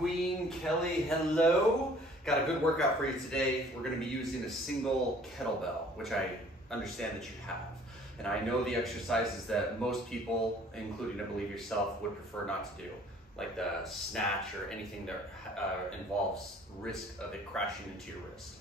Queen Kelly, hello. Got a good workout for you today. We're gonna be using a single kettlebell, which I understand that you have. And I know the exercises that most people, including I believe yourself, would prefer not to do, like the snatch or anything that uh, involves risk of it crashing into your wrist.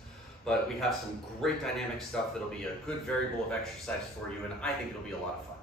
But we have some great dynamic stuff that'll be a good variable of exercise for you, and I think it'll be a lot of fun.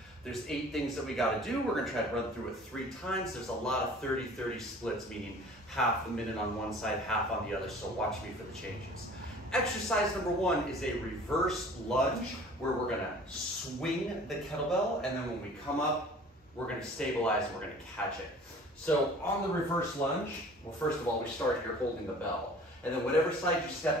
There's eight things that we gotta do. We're gonna try to run through it three times. There's a lot of 30-30 splits, meaning half a minute on one side, half on the other, so watch me for the changes. Exercise number one is a reverse lunge, where we're gonna swing the kettlebell, and then when we come up, we're gonna stabilize and we're gonna catch it. So on the reverse lunge, well, first of all, we start here holding the bell. And then whatever side you step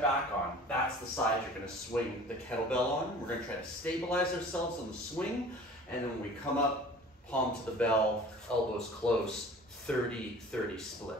back on, that's the side you're gonna swing the kettlebell on. We're gonna try to stabilize ourselves on the swing, and then we come up, palm to the bell, elbows close, 30-30 split.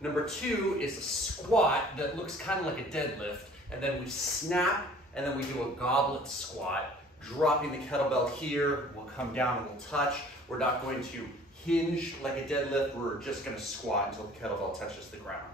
Number two is a squat that looks kind of like a deadlift, and then we snap, and then we do a goblet squat, dropping the kettlebell here, we'll come down and we'll touch. We're not going to hinge like a deadlift, we're just gonna squat until the kettlebell touches the ground.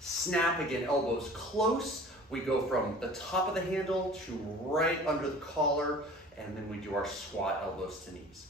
Snap again, elbows close. We go from the top of the handle to right under the collar, and then we do our squat elbows to knees.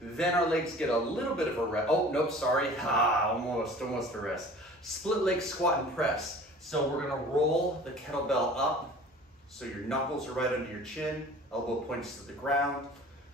Then our legs get a little bit of a rest. Oh, nope, sorry. Ah, almost, almost a rest. Split leg squat and press. So we're gonna roll the kettlebell up so your knuckles are right under your chin, elbow points to the ground,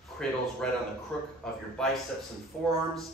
cradles right on the crook of your biceps and forearms.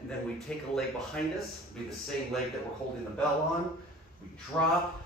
And then we take a leg behind us, be the same leg that we're holding the bell on. We drop,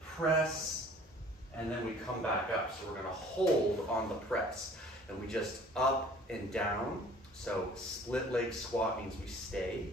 press, and then we come back up. So we're gonna hold on the press. And we just up and down. So split leg squat means we stay.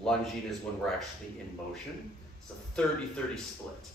Lunging is when we're actually in motion. It's a 30-30 split.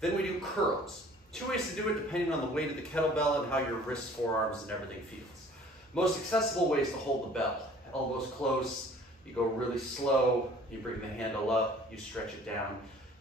Then we do curls. Two ways to do it depending on the weight of the kettlebell and how your wrists, forearms, and everything feels. Most accessible way is to hold the bell. Elbows close, you go really slow, you bring the handle up, you stretch it down,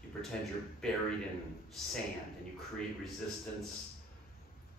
you pretend you're buried in sand and you create resistance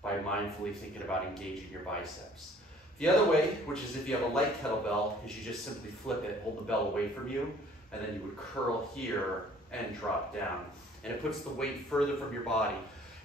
by mindfully thinking about engaging your biceps. The other way, which is if you have a light kettlebell, is you just simply flip it, hold the bell away from you, and then you would curl here and drop down. And it puts the weight further from your body.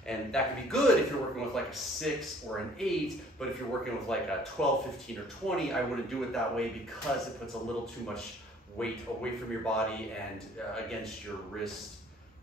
And that can be good if you're working with like a six or an eight, but if you're working with like a 12, 15, or 20, I wouldn't do it that way because it puts a little too much weight away from your body and uh, against your wrist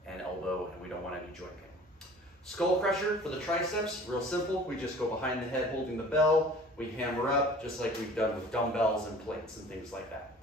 and elbow, and we don't want any joint pain. Skull crusher for the triceps, real simple. We just go behind the head holding the bell. We hammer up just like we've done with dumbbells and plates and things like that.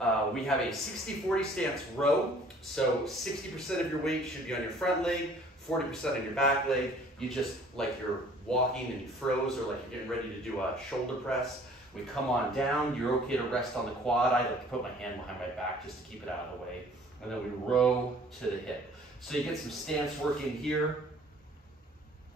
Uh, we have a 60-40 stance row. So 60% of your weight should be on your front leg, 40% on your back leg. You just, like you're walking and you froze or like you're getting ready to do a shoulder press. We come on down. You're okay to rest on the quad. I like to put my hand behind my back just to keep it out of the way. And then we row to the hip. So you get some stance work in here.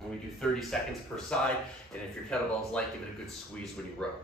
And we do 30 seconds per side. And if your kettlebell is light, give it a good squeeze when you row.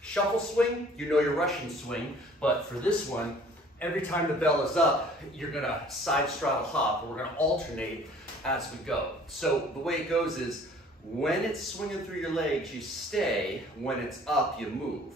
Shuffle swing, you know your Russian swing, but for this one, every time the bell is up, you're gonna side straddle hop, we're gonna alternate as we go. So the way it goes is, when it's swinging through your legs, you stay. When it's up, you move.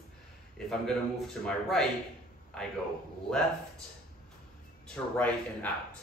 If I'm gonna move to my right, I go left to right and out.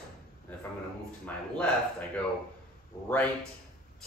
And if I'm gonna move to my left, I go right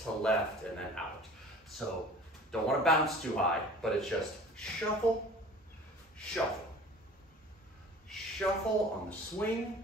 to left and then out. So don't wanna bounce too high, but it's just shuffle, shuffle. Shuffle on the swing,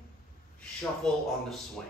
shuffle on the swing.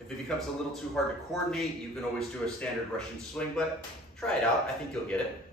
If it becomes a little too hard to coordinate, you can always do a standard Russian swing, but try it out. I think you'll get it.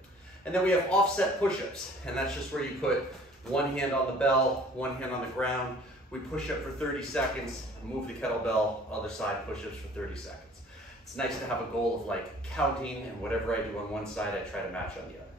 And then we have offset push-ups, and that's just where you put one hand on the bell, one hand on the ground. We push up for 30 seconds, move the kettlebell, other side push-ups for 30 seconds. It's nice to have a goal of like counting, and whatever I do on one side, I try to match on the other.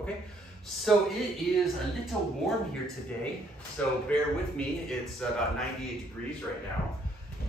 Okay, so it is a little warm here today, so bear with me. It's about 98 degrees right now.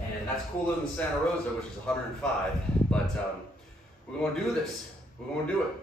And that's cooler than Santa Rosa, which is 105. But um, we're going to do this. We're going to do it.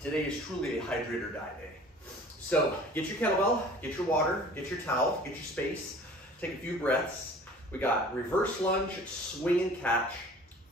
Today is truly a hydrate or die day. So get your kettlebell, get your water, get your towel, get your space, take a few breaths. We got reverse lunge, swing and catch,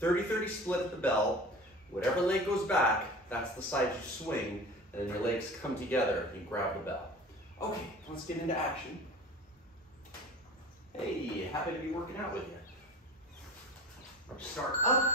30-30 split at the bell. Whatever leg goes back, that's the side you swing. and then your legs come together, you grab the bell. Okay, let's get into action. Hey, happy to be working out with you. Start up,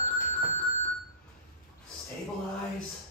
stabilize,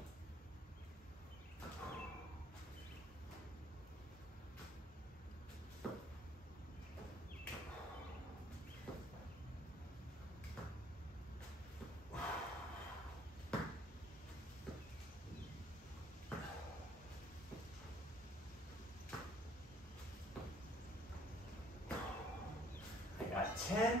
Got 10.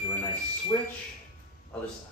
Do a nice switch. Other side.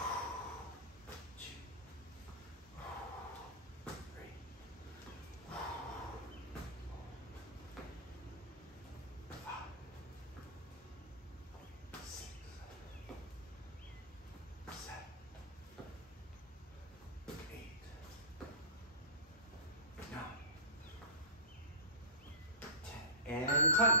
And time.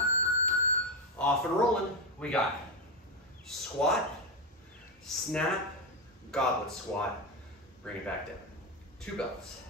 Off and rolling. We got squat, snap, goblet squat. Bring it back down. Two belts.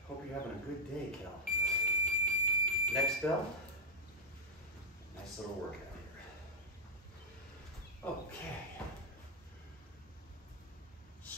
Hope you're having a good day, Kel. Next bell. Nice little workout here. Okay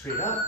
straight up,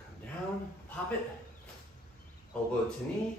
come down, pop it, elbow to knee,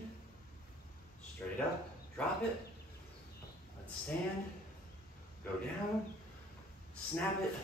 straight up, drop it, let's stand, go down, snap it,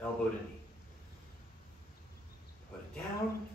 elbow to knee. Put it down,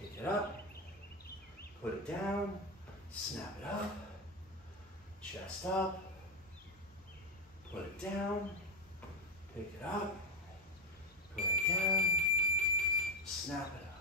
pick it up, put it down, snap it up, chest up, put it down, pick it up, Put it down. Snap it up.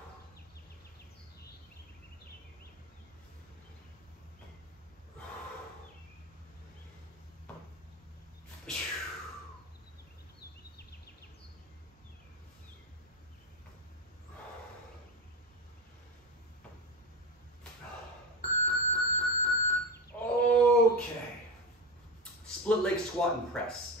Split leg squat and press.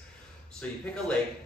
So you pick a leg,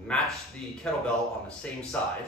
match the kettlebell on the same side.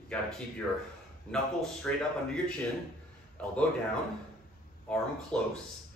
You gotta keep your knuckles straight up under your chin, elbow down, arm close.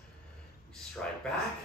We stride back.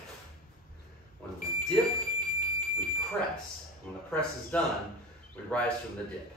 When we dip, we press. When the press is done, we rise from the dip.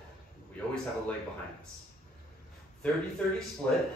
We always have a leg behind us. 30-30 split.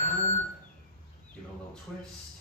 Down, give it a little twist.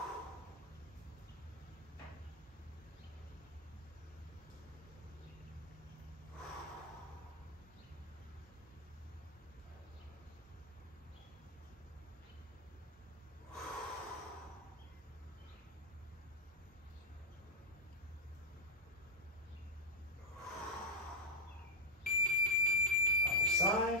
Side,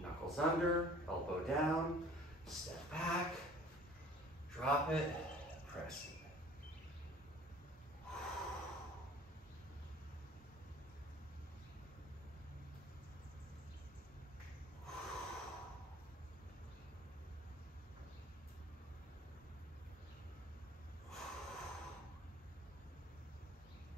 knuckles under, elbow down, step back, drop it, press it.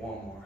one more.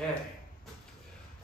Okay.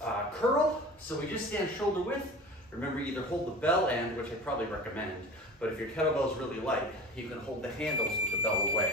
Uh, curl, so we just stand shoulder width. Remember, either hold the bell end, which I probably recommend, but if your kettlebell is really light, you can hold the handles with the bell away.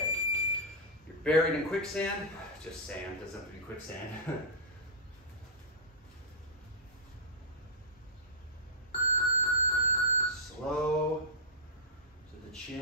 You're buried in quicksand, just sand, doesn't have to be quicksand. Slow to the chin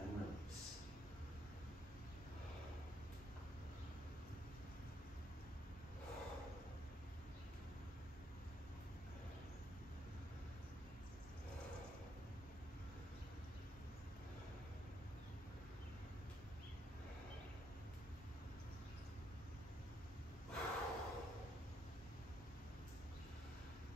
and release.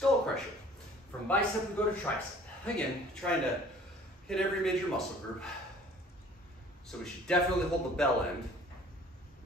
skull crusher. From bicep, we go to tricep. Again, trying to hit every major muscle group. So we should definitely hold the bell end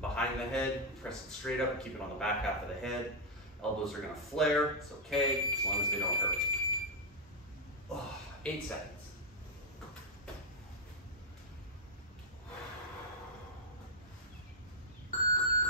behind the head, press it straight up, keep it on the back half of the head. Elbows are gonna flare, it's okay, as long as they don't hurt. Oh, eight seconds.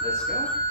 Let's go.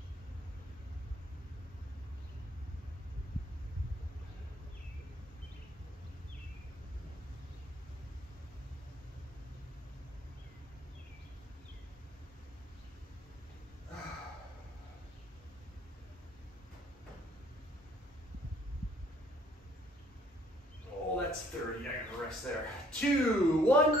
That's 30. I gotta rest there. Two, one.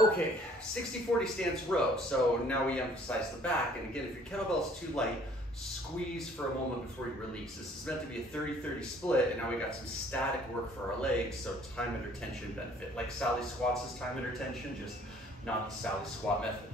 Okay, 60-40 stance row. So now we emphasize the back. And again, if your kettlebell is too light, squeeze for a moment before you release. This is meant to be a 30-30 split, and now we got some static work for our legs, so time under tension benefit. Like Sally squats is time under tension, just not the Sally squat method.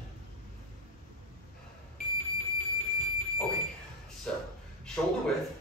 Okay, so shoulder width,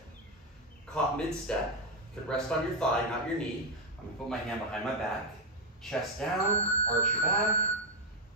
caught mid-step, could rest on your thigh, not your knee. I'm gonna put my hand behind my back. Chest down, arch your back,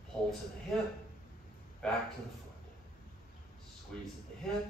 pull to the hip, back to the foot. Squeeze at the hip,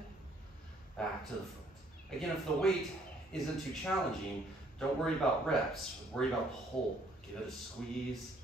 back to the foot. Again, if the weight isn't too challenging, don't worry about reps, worry about pull. Give it a squeeze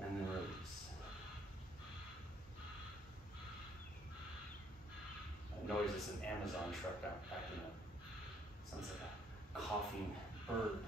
and then release. That noise is an Amazon truck out backing up. A coughing bird.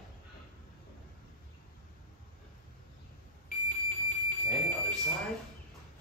Okay, other side.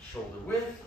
Shoulder width.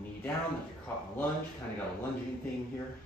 Knee down, like you're caught in a lunge. Kind of got a lunging thing here.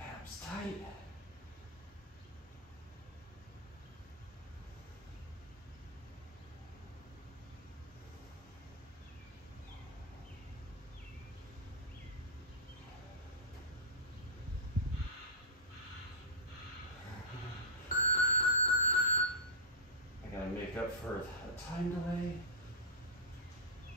Abs tight. I gotta make up for a time delay.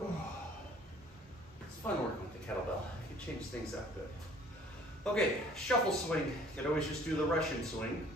Oh, it's fun working with the kettlebell. You can change things up good. Okay, shuffle swing. You can always just do the Russian swing.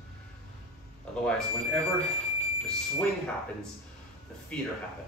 Otherwise, whenever the swing happens, the feet are happening.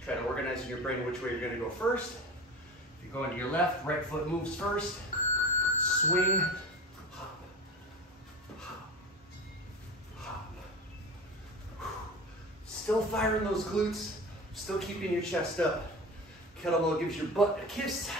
Try to organize in your brain which way you're gonna go first. If you're going to your left, right foot moves first. Swing, hop, hop, hop. Still firing those glutes, still keeping your chest up. Kettlebell gives your butt a kiss.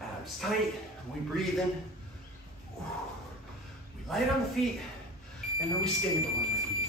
Abs tight, we breathe in. We light on the feet, and then we stand on the feet.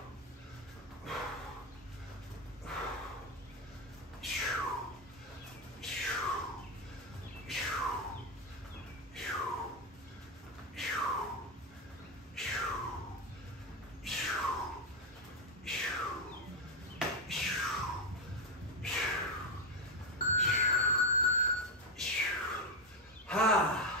Ha!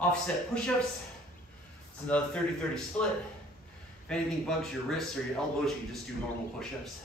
Offset push-ups. It's another 30-30 split. If anything bugs your wrists or your elbows, you can just do normal push-ups.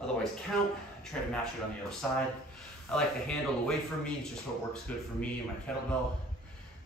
Otherwise, count. Try to match it on the other side. I like the handle away from me. It's just what works good for me and my kettlebell.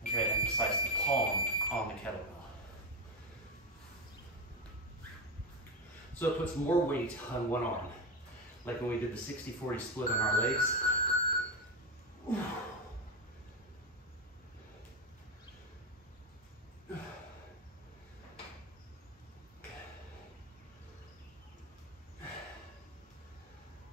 And try to emphasize the palm on the kettlebell. So it puts more weight on one arm. Like when we did the 60-40 split on our legs.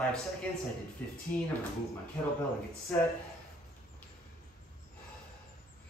Five seconds, I did 15. I'm gonna move my kettlebell and get set.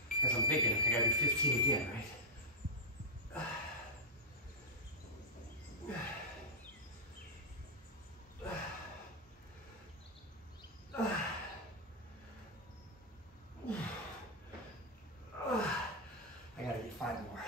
Because I'm thinking I gotta do 15 again, right? I gotta get five more.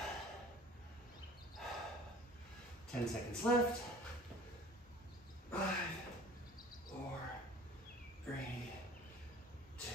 10 seconds left. Five, four, three, two,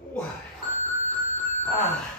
one. Ah,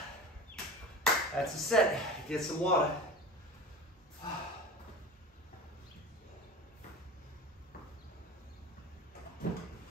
that's a set. Get some water.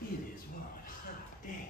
It is one hot day.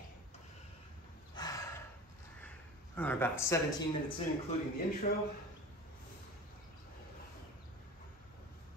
We're about 17 minutes in, including the intro.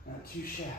Not too shabby.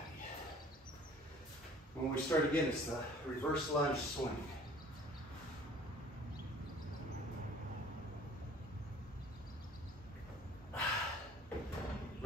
When we start again, it's the reverse lunge swing.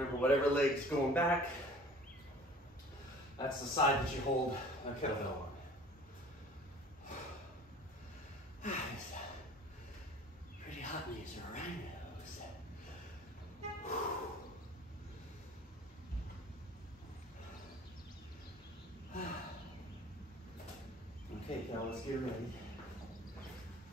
Remember, whatever leg's going back, that's the side that you hold a kettlebell on. Pretty hot in these rhinos. Okay, Cal, let's get ready.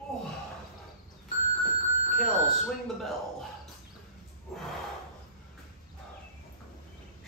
Oh. Kel, swing the bell.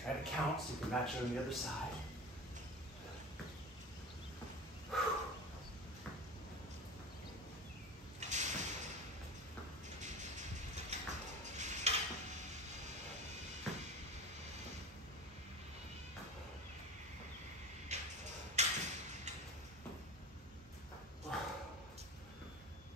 Try to count so you can match it on the other side.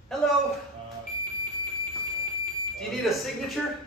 Hello. Uh, Do you need a signature?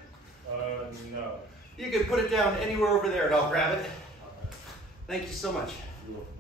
Can put it down anywhere over there and I'll grab it. Thank you so much. You're welcome.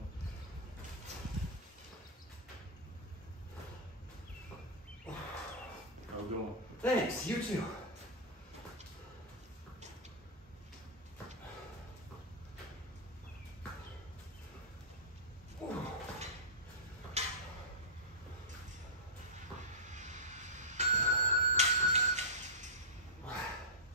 How we doing? Thanks, you too.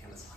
Cameras on.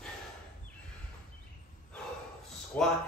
Squat,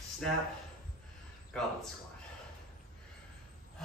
snap, goblet squat.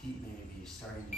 Heat may be starting to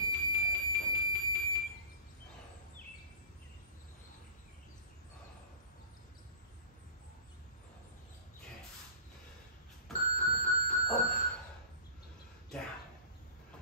down,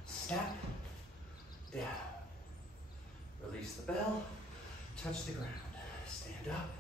snap, down. Release the bell, touch the ground. Stand up,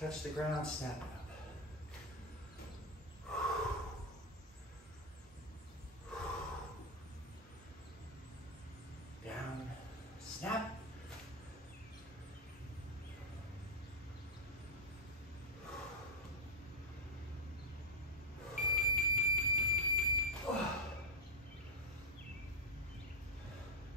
touch the ground, snap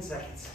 10 seconds.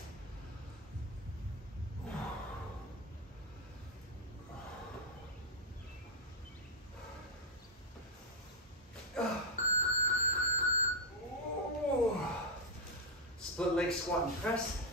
Split leg squat and press.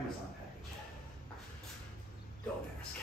Amazon package. Don't ask.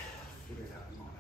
Figure it out in a moment.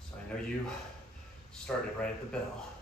So I know you started right at the bell.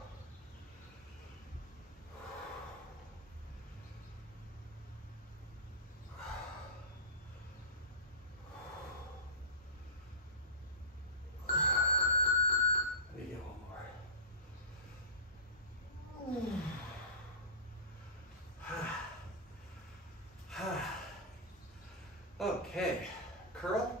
Okay, curl.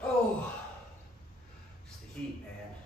Oh, it's the heat, man.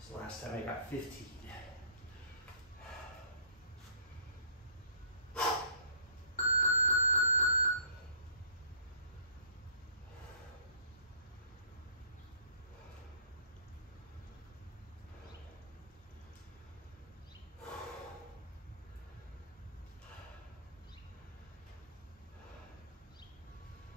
It's the last time I got 15.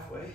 Halfway.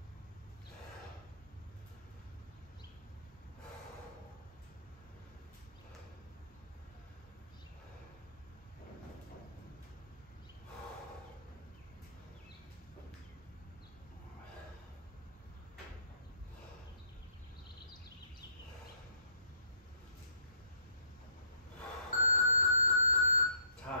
Time.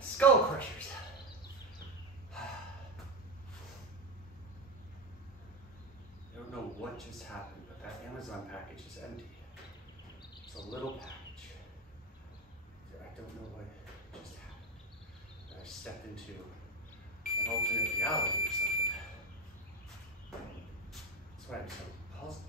Skull crushers. I don't know what just happened, but that Amazon package is empty. It's a little package. I don't know what just happened. I stepped into an alternate reality or something. That's why I'm so puzzled.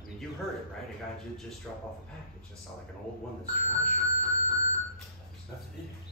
I mean, you heard it, right? A guy did just drop off a package. I saw like an old one that's trash. There's nothing in it.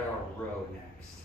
Got our row next.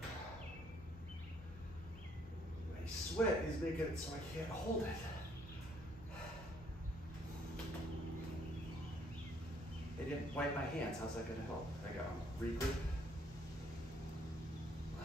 My sweat is making it so I can't hold it. They didn't wipe my hands. How's that gonna help? I got regroup.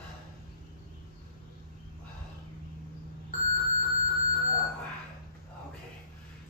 Okay,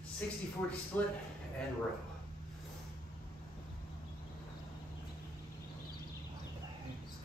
60-40 split and row.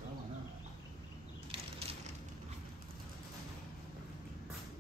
Going?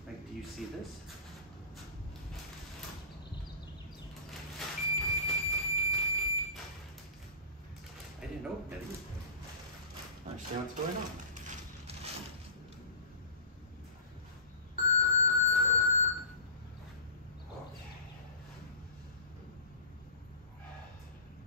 Like, do you see this? I didn't open it. either. Understand what's going on. Okay.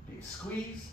Big squeeze.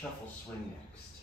shuffle swing next.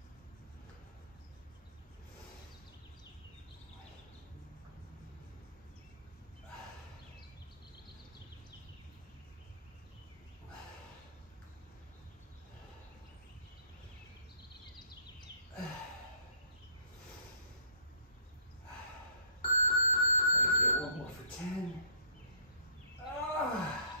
Ah,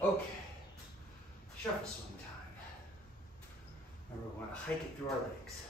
okay. Shuffle swing hike it through our legs.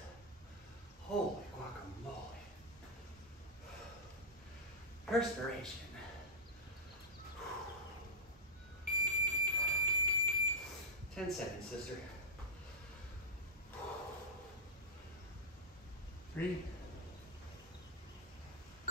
Holy guacamole. Perspiration. Ten seconds, sister. Three.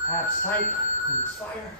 Abs tight, glutes fire.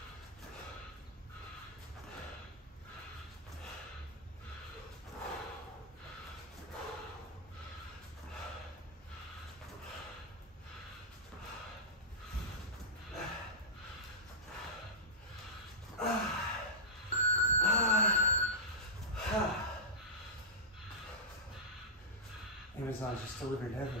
Amazon just delivered everything.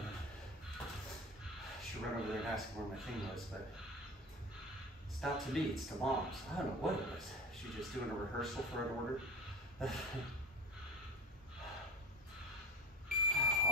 I should run over there and ask where my thing was, but it's not to me, it's to mom's. I don't know what it was. She's just doing a rehearsal for an order.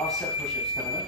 Offset push-ups coming up.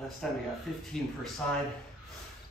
Last time I got 15 per side,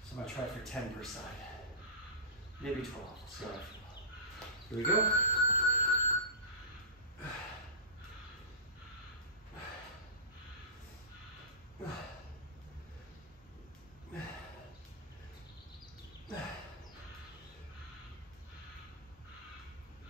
so I'm gonna try for 10 per side. Maybe 12, we'll see how I feel. Here we go.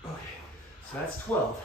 Okay, so that's 12.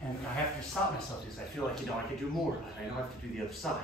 And I have to stop myself because I feel like, you know, I could do more, but I know I have to do the other side.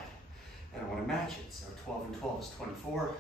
And I want to match it. So 12 and 12 is 24.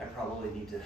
I probably need to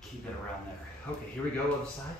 keep it around there. Okay, here we go, other side.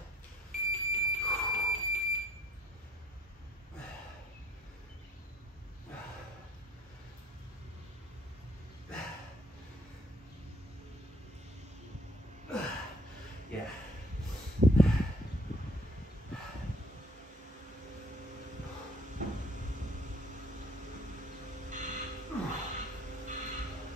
Yeah.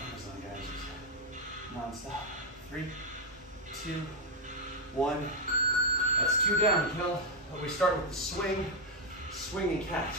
Amazon guys, just non-stop. Three, two, one. That's two down, Kel. We start with the swing, swing and catch.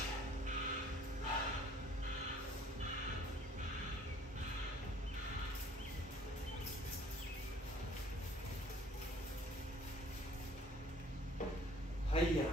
Hiya.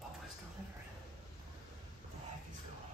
What was delivered? What the heck is going on?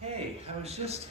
Hey, I was just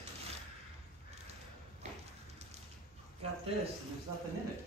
got this and there's nothing in it.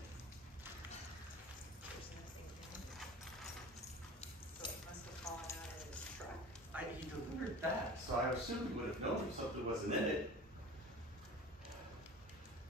So it must have fallen out of his truck. I, he delivered that, so I assumed he would have known if something wasn't in it.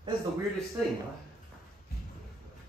That's the weirdest thing, huh?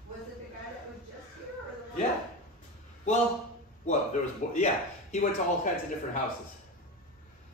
Was it the guy that was just here or the one? Yeah. Well, well, there was, yeah, he went to all kinds of different houses.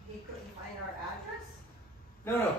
He couldn't find our address? No, no,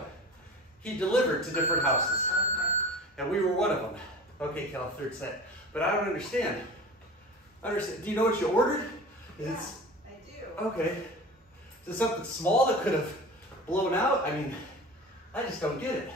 he delivered to different houses, oh, Okay. and we were one of them. Okay, Cal, third set. But I don't understand. I understand. Do you know what you ordered? Yeah, it s- I do. Okay. Is it something small that could have blown out? I mean, I just don't get it.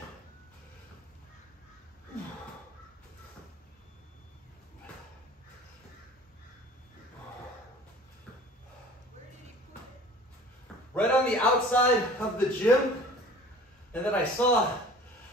Where did he put it? Right on the outside of the gym, and then I saw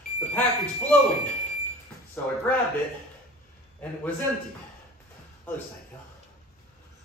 the package blowing. So I grabbed it, and it was empty. Other side, Cal.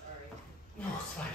Sorry. No, it's fine.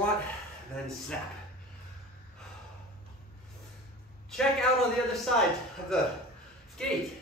squat, then snap. Check out on the other side of the gate.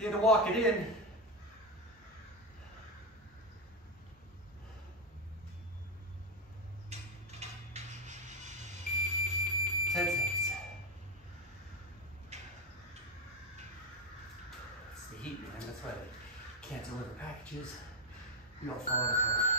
You have to walk it in. Ten seconds. It's the heat, man. That's why they can't deliver packages. We all fall apart.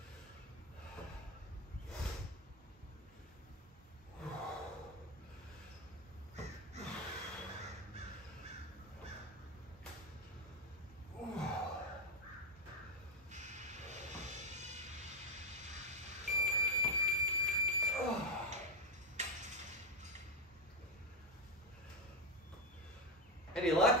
Any luck?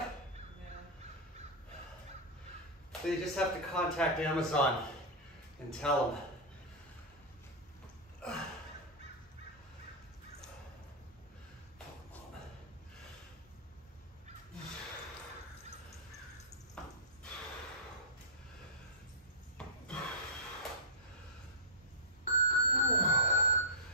So you just have to contact Amazon and tell them.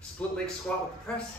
Split leg squat with the press.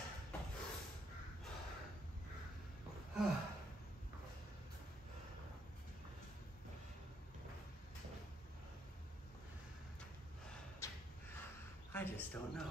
I just don't know.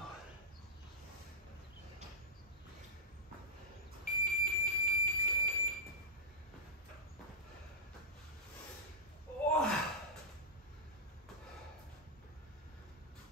Oh.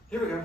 Here we go.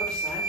Other side.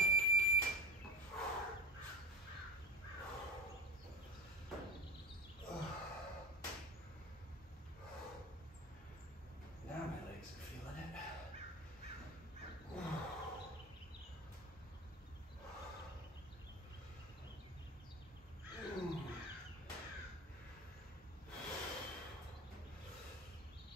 Now my legs are feeling it.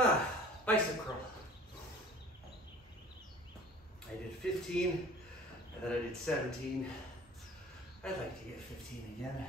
Ah, bicep curl. I did 15, and then I did 17. I'd like to get 15 again.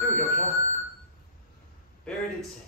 Here we go, Cal. Buried in sand.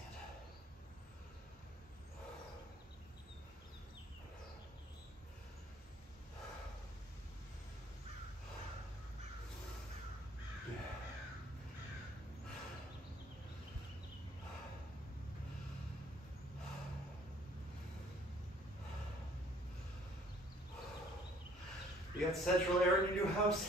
You got central air in your new house?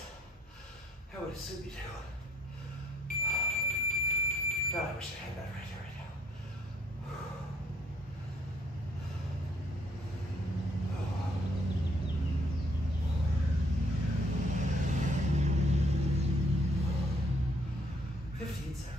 I would assume you do. God, I wish I had that right here, right now. Fifteen seconds.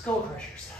Skull crushers.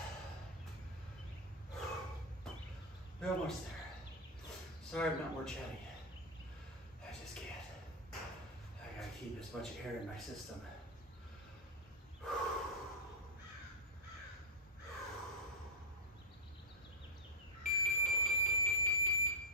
We're almost there. Sorry I'm not more chatty. I just can't. I gotta keep as much air in my system.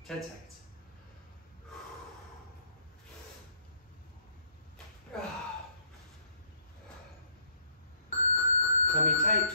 Ten seconds.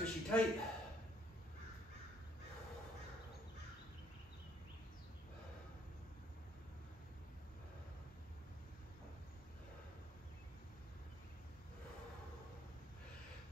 tissue tight.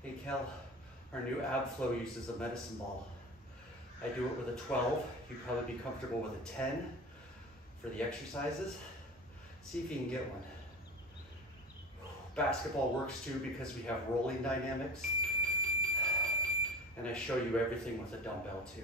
Hey Kel, our new ab flow uses a medicine ball. I do it with a 12. You'd probably be comfortable with a 10 for the exercises. See if you can get one. Basketball works too because we have rolling dynamics. And I show you everything with a dumbbell too.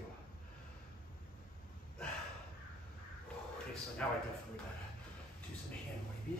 Okay, so now I definitely gotta do some hand wavy.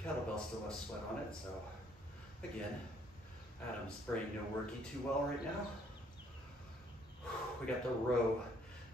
Kettlebell still has sweat on it, so again, Adam's brain no working too well right now. We got the row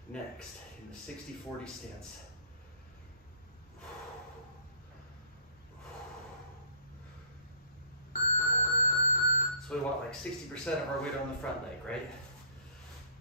next in the 60-40 stance. So we want like 60% of our weight on the front leg, right?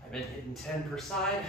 I've been hitting 10 per side.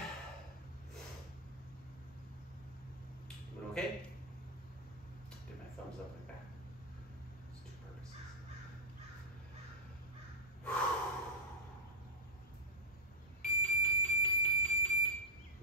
Doing okay? Give my thumbs up like that. It's two purposes.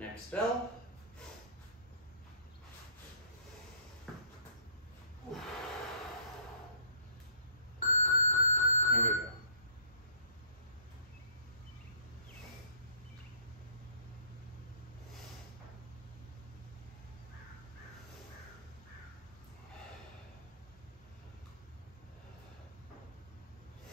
Next bell. Here we go.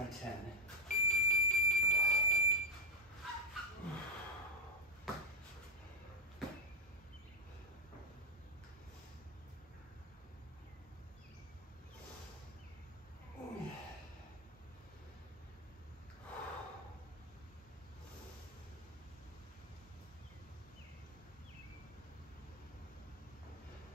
Okay, 10.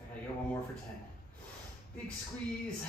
I gotta get one more for 10. Big squeeze.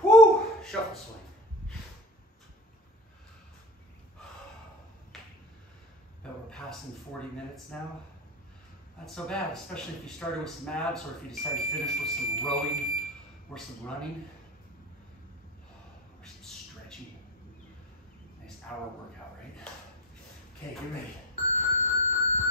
Whoo! Shuffle swing. Bet we're passing 40 minutes now. Not so bad, especially if you started with some abs or if you decide to finish with some rowing or some running or some stretching. Nice hour workout, right? Okay, get ready.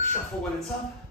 Shuffle when it's up.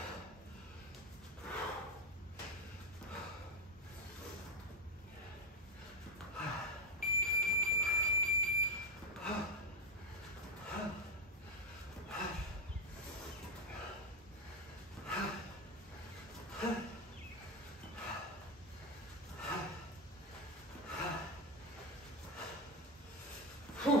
Whew.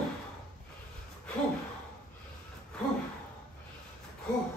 Whew. Whew. Whew.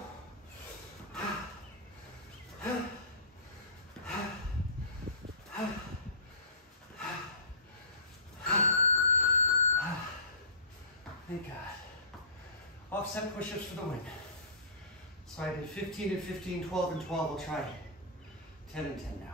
God. Offset push-ups for the win. So I did 15 and 15, 12 and 12. We'll try 10 and 10 now.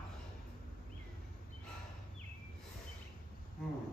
Hmm.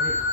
Here we go.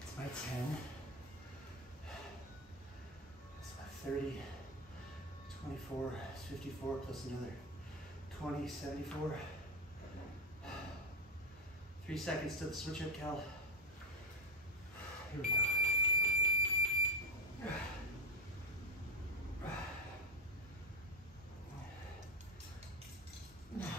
That's my 10. That's my 30. 24, 54 plus another 20, 74. Three seconds to the switch up, Cal. Here we go.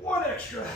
One extra.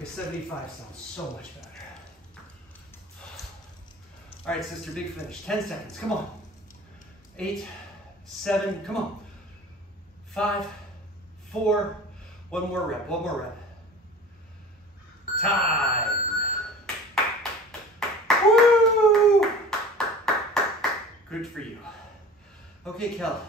Okay, 75 sounds so much better. All right, sister, big finish. 10 seconds, come on. Eight, seven, come on. Five, four, one more rep, one more rep. Time. Woo! Good for you. Okay, Kel,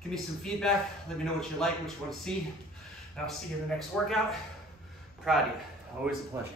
give me some feedback. Let me know what you like, what you want to see. And I'll see you in the next workout. Proud of you. Always a pleasure.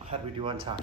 How'd we do on time?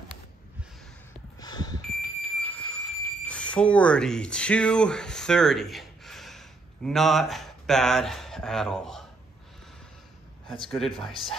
42 30. Not bad at all. That's good advice.